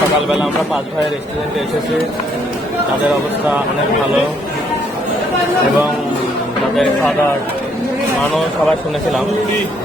সকালবেলা আমরা পাঁচ ভাইয়ের রেস্টুরেন্টে এসেছি। তাদের অবস্থা অনেক ভালো। এবং তাদের দাওয়ার মানও সবাই শুনেছিলাম।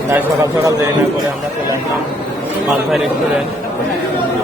তাই সকাল সকাল দেরি না করে আমরা চলে আসলাম পাঁচ ভাই রেস্টুরেন্ট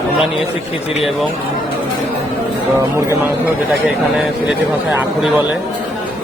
আমরা নিয়েছি খিচুড়ি এবং মুরগি মাংস, যেটাকে এখানে সিলেটি ভাষায় আখুরি বলে।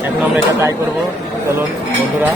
এখন আমরা এটা ট্রাই করব। চলুন, বন্ধুরা।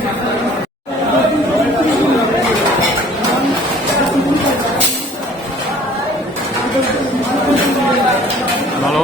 ভালো।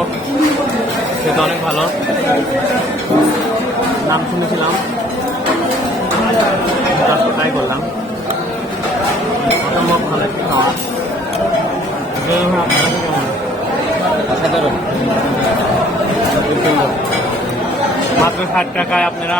সেটা অনেক ভালো। নাম শুনেছিলাম। ট্রাই করলাম। অসম্ভব ভালো একটি খাওয়া? অসাধারণ মাত্র ষাট টাকায় আপনারা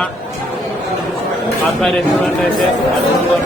ভাই রেস্টুরেন্টে এসে সুন্দর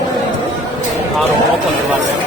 আর উপভোগ করতে পারবেন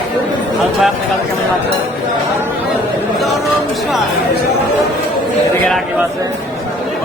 আর ভাই আপনার কাছে কেমন লাগছে এদিকে রাকিব আছে।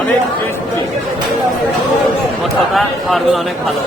অনেক টেস্টি মোট কথা খাবারগুলো অনেক ভালো।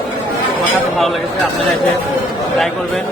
আমার কাছে ভালো লেগেছে। আপনারা এসে ট্রাই করবেন।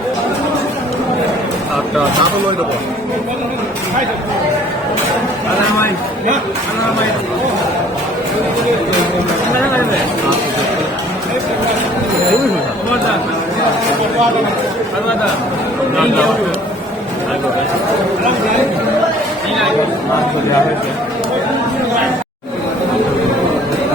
আচ্ছা দাঁতও লই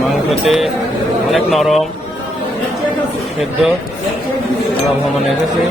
মাংসতে অনেক নরম সেদ্ধ আমরা ভ্রমণে এসেছি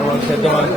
এবং সেদ্ধ মাংস